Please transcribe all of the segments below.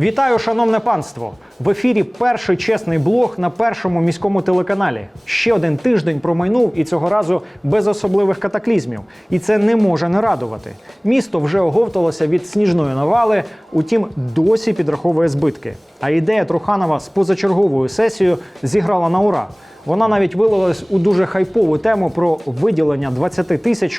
Вітаю, шановне панство! В ефірі перший чесний блог на першому міському телеканалі. Ще один тиждень промайнув і цього разу без особливих катаклізмів. І це не може не радувати. Місто вже оговталося від сніжної навали, утім, досі підраховує збитки. А ідея Труханова з позачерговою сесією зіграла на ура. Вона навіть вилилась у дуже хайпову тему про виділення 20 тисяч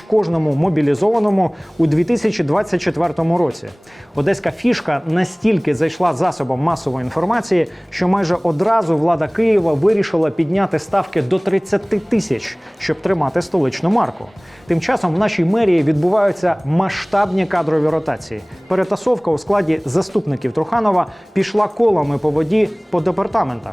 кожному мобілізованому у 2024 році. Одеська фішка настільки зайшла засобом масової інформації, що майже одразу влада Києва вирішила підняти ставки до 30 тисяч, щоб тримати столичну марку. Тим часом в нашій мерії відбуваються масштабні кадрові ротації. Перетасовка у складі заступників Труханова пішла колами по воді по департаментах.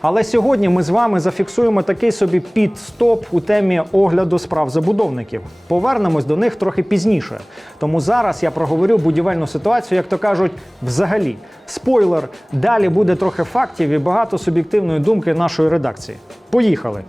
Але сьогодні ми з вами зафіксуємо такий собі підстоп у темі огляду справ забудовників. Повернемось до них трохи пізніше. Тому зараз я проговорю будівельну ситуацію, як то кажуть, взагалі. Спойлер, далі буде трохи фактів і багато суб'єктивної думки нашої редакції. Поїхали!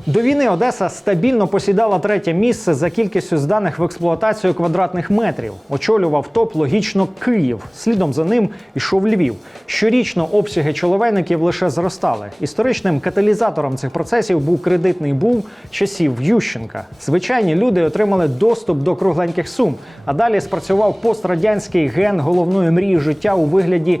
До війни Одеса стабільно посідала третє місце за кількістю зданих в експлуатацію квадратних метрів. Очолював топ логічно Київ. Слідом за ним йшов Львів. Щорічно обсяги чоловейників лише зростали. Історичним каталізатором цих процесів був кредитний бум часів Ющенка. Звичайні люди отримали доступ до кругленьких сум. А далі спрацював пострадянський ген головної мрії життя у вигляді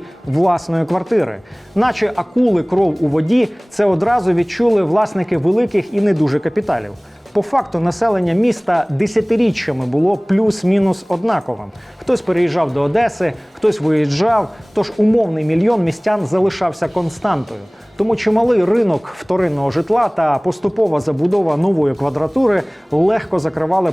власної квартири. Наче акули кров у воді, це одразу відчули власники великих і не дуже капіталів. По факту населення міста десятиріччями було плюс-мінус однаковим. Хтось переїжджав до Одеси, хтось виїжджав. Тож умовний мільйон містян залишався константою. Тому чималий ринок вторинного житла та поступова забудова нової квадратури легко закривали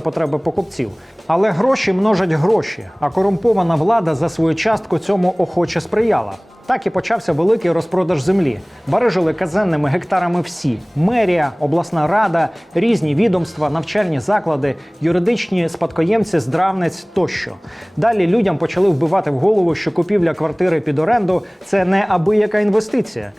потреби покупців. Але гроші множать гроші, а корумпована влада за свою частку цьому охоче сприяла. Так і почався великий розпродаж землі. Барижили казенними гектарами всі: мерія, обласна рада, різні відомства, навчальні заклади, юридичні спадкоємці, здравниць тощо. Далі людям почали вбивати в голову, що купівля квартири під оренду це не абияка інвестиція,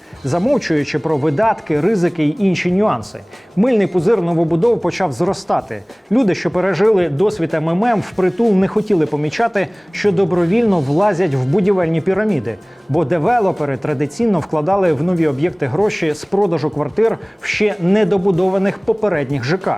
замовчуючи про видатки, ризики й інші нюанси. Мильний пузир новобудов почав зростати. Люди, що пережили досвід МММ, впритул не хотіли помічати, що добровільно влазять в будівельні піраміди, бо девелопери традиційно вкладали в нові об'єкти гроші з продажу квартир в ще недобудованих попередніх ЖК.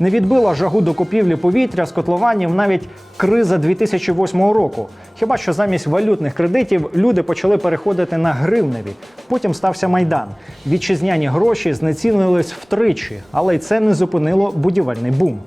Не відбила жагу до купівлі повітря з котлованів навіть криза 2008 року. Хіба що замість валютних кредитів люди почали переходити на гривневі. Потім стався майдан. Вітчизняні гроші знецінились втричі, але й це не зупинило будівельний бум.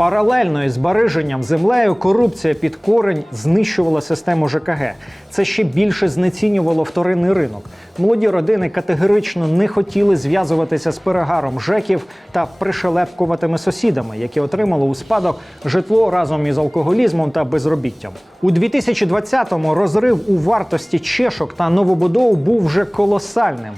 Паралельно із бариженням землею корупція під корень знищувала систему ЖКГ. Це ще більше знецінювало вторинний ринок. Молоді родини категорично не хотіли зв'язуватися з перегаром ЖЕКів та пришелепкуватими сусідами, які отримали у спадок житло разом із алкоголізмом та безробіттям. У 2020-му розрив у вартості чешок та новобудов був вже колосальним.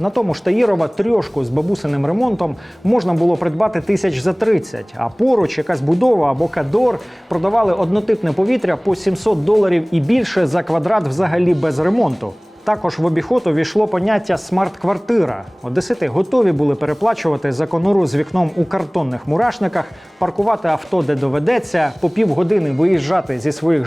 На тому ж Таїрова трьошку з бабусиним ремонтом можна було придбати тисяч за 30, а поруч якась будова або кадор продавали однотипне повітря по 700 доларів і більше за квадрат взагалі без ремонту. Також в обіход увійшло поняття смарт-квартира. Одесити готові були переплачувати за конуру з вікном у картонних мурашниках, паркувати авто, де доведеться, по півгодини виїжджати зі своїх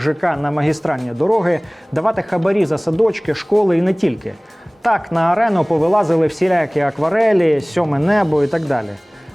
ЖК на магістральні дороги, давати хабарі за садочки, школи і не тільки. Так на арену повилазили всілякі акварелі, сьоме небо і так далі.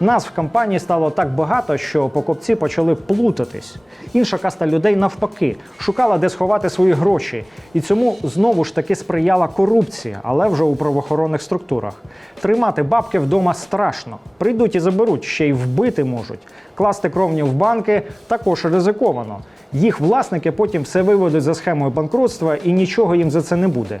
Нас в компанії стало так багато, що покупці почали плутатись. Інша каста людей навпаки шукала, де сховати свої гроші, і цьому знову ж таки сприяла корупція, але вже у правоохоронних структурах. Тримати бабки вдома страшно. Прийдуть і заберуть, ще й вбити можуть. Класти кровні в банки також ризиковано. Їх власники потім все виведуть за схемою банкрутства і нічого їм за це не буде.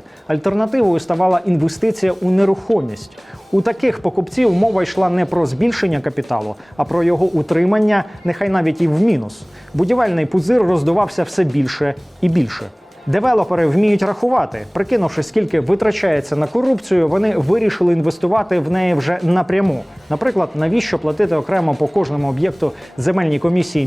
Альтернативою ставала інвестиція у нерухомість. У таких покупців мова йшла не про збільшення капіталу, а про його утримання, нехай навіть і в мінус. Будівельний пузир роздувався все більше і більше. Девелопери вміють рахувати. Прикинувши, скільки витрачається на корупцію, вони вирішили інвестувати в неї вже напряму. Наприклад, навіщо платити окремо по кожному об'єкту земельній комісії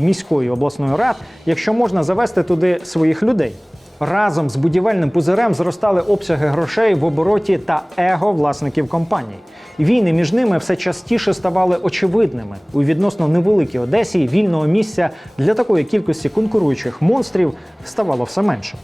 міської обласної рад, якщо можна завести туди своїх людей? Разом з будівельним пузирем зростали обсяги грошей в обороті та его власників компаній. Війни між ними все частіше ставали очевидними. У відносно невеликій Одесі вільного місця для такої кількості конкуруючих монстрів ставало все менше.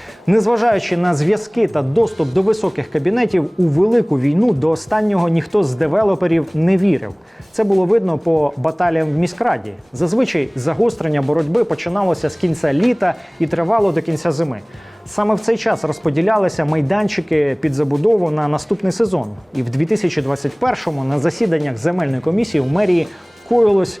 Незважаючи на зв'язки та доступ до високих кабінетів, у велику війну до останнього ніхто з девелоперів не вірив. Це було видно по баталіям в міськраді. Зазвичай загострення боротьби починалося з кінця літа і тривало до кінця зими. Саме в цей час розподілялися майданчики під забудову на наступний сезон. І в 2021-му на засіданнях земельної комісії в мерії коїлось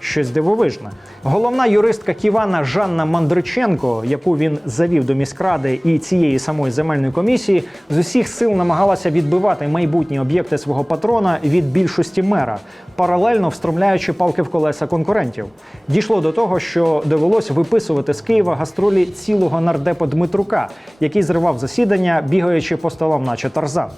щось дивовижне. Головна юристка Ківана Жанна Мандриченко, яку він завів до міськради і цієї самої земельної комісії, з усіх сил намагалася відбивати майбутні об'єкти свого патрона від більшості мера, паралельно встромляючи палки в колеса конкурентів. Дійшло до того, що довелось виписувати з Києва гастролі цілого нардепа Дмитрука, який зривав засідання, бігаючи по столам, наче тарзан.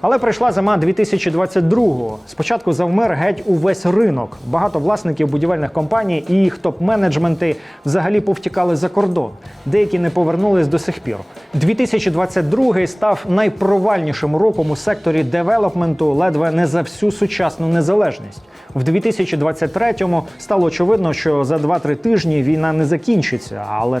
Але прийшла зима 2022-го. Спочатку завмер геть увесь ринок. Багато власників будівельних компаній і їх топ-менеджменти взагалі повтікали за кордон. Деякі не повернулись до сих пір. 2022 став найпровальнішим роком у секторі девелопменту ледве не за всю сучасну незалежність. В 2023-му стало очевидно, що за 2-3 тижні війна не закінчиться, але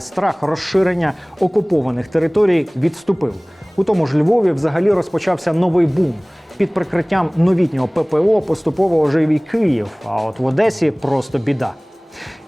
страх розширення окупованих територій відступив. У тому ж Львові взагалі розпочався новий бум. Під прикриттям новітнього ППО поступово ожив і Київ, а от в Одесі просто біда.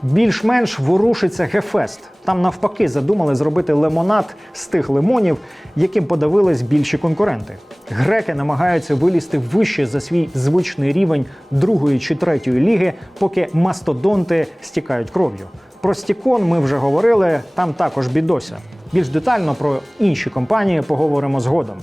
Більш-менш ворушиться Гефест. Там навпаки задумали зробити лимонад з тих лимонів, яким подавились більші конкуренти. Греки намагаються вилізти вище за свій звичний рівень другої чи третьої ліги, поки мастодонти стікають кров'ю. Про стікон ми вже говорили, там також бідося. Більш детально про інші компанії поговоримо згодом.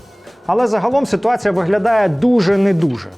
Але загалом ситуація виглядає дуже не дуже.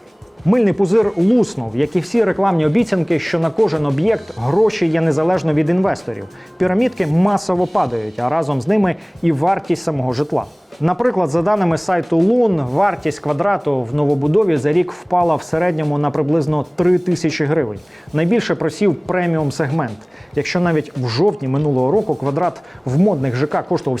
Мильний пузир луснув, як і всі рекламні обіцянки, що на кожен об'єкт гроші є незалежно від інвесторів. Пірамідки масово падають, а разом з ними і вартість самого житла. Наприклад, за даними сайту Лун, вартість квадрату в новобудові за рік впала в середньому на приблизно 3 тисячі гривень. Найбільше просів преміум сегмент. Якщо навіть в жовтні минулого року квадрат в модних ЖК коштував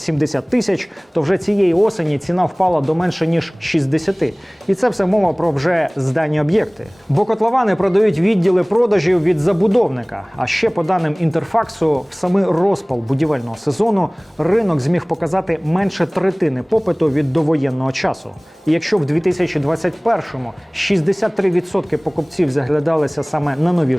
70 тисяч, то вже цієї осені ціна впала до менше ніж 60. І це все мова про вже здані об'єкти. Бо котловани продають відділи продажів від забудовника. А ще по даним інтерфаксу, в самий розпал будівельного сезону ринок зміг показати менше третини попиту від довоєнного часу. І якщо в 2021-му 63% покупців заглядалися саме на нові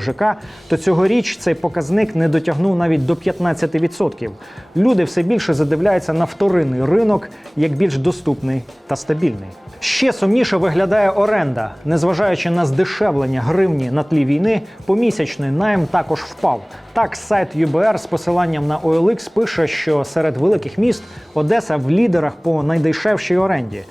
ЖК, то цьогоріч цей показник не дотягнув навіть до 15%. Люди все більше задивляються на вторинний ринок як більш доступний та стабільний. Ще сумніше виглядає оренда. Незважаючи на здешевлення гривні на тлі війни, помісячний найм також впав. Так, сайт UBR з посиланням на OLX пише, що серед великих міст Одеса в лідерах по найдешевшій оренді.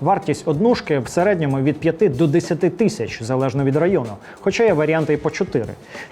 Вартість однушки в середньому від 5 до 10 тисяч залежно від району, хоча є варіанти і по 4.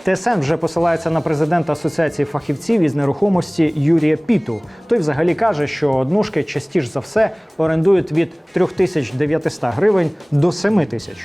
ТСН вже посилається на президента Асоціації фахівців із нерухомості Юрія Піту. Той взагалі каже, що однушки частіше за все орендують від 3900 гривень до 7 тисяч.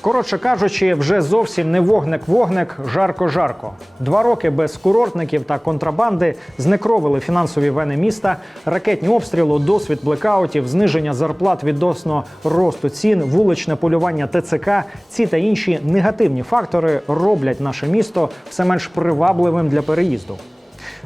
Коротше кажучи, вже зовсім не вогник-вогник, жарко-жарко. Два роки без курортників та контрабанди знекровили фінансові вени міста, ракетні обстріли, досвід блекаутів, зниження зарплат відносно росту цін, вуличне полювання ТЦК. Ці та інші негативні фактори роблять наше місто все менш привабливим для переїзду.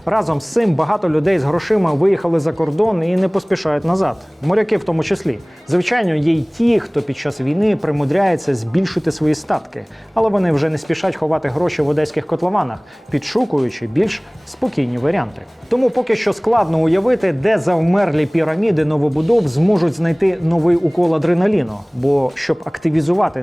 Разом з цим багато людей з грошима виїхали за кордон і не поспішають назад. Моряки в тому числі. Звичайно, є й ті, хто під час війни примудряється збільшити свої статки, але вони вже не спішать ховати гроші в одеських котлованах, підшукуючи більш спокійні варіанти. Тому поки що складно уявити, де завмерлі піраміди новобудов зможуть знайти новий укол адреналіну. Бо щоб активізувати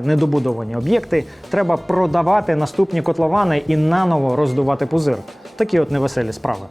недобудовані об'єкти, треба продавати наступні котловани і наново роздувати пузир. Такі от невеселі справи.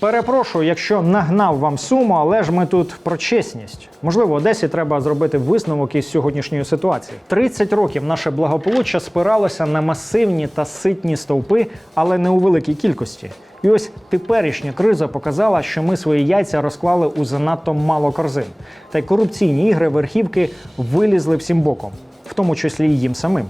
Перепрошую, якщо нагнав вам суму, але ж ми тут про чесність. Можливо, Одесі треба зробити висновок із сьогоднішньої ситуації. 30 років наше благополуччя спиралося на масивні та ситні стовпи, але не у великій кількості. І ось теперішня криза показала, що ми свої яйця розклали у занадто мало корзин. Та й корупційні ігри верхівки вилізли всім боком, в тому числі і їм самим.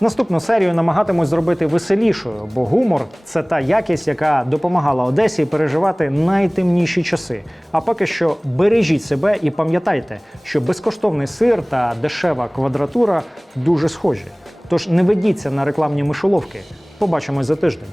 Наступну серію намагатимусь зробити веселішою, бо гумор це та якість, яка допомагала Одесі переживати найтемніші часи. А поки що бережіть себе і пам'ятайте, що безкоштовний сир та дешева квадратура дуже схожі. Тож не ведіться на рекламні мишоловки. Побачимось за тиждень.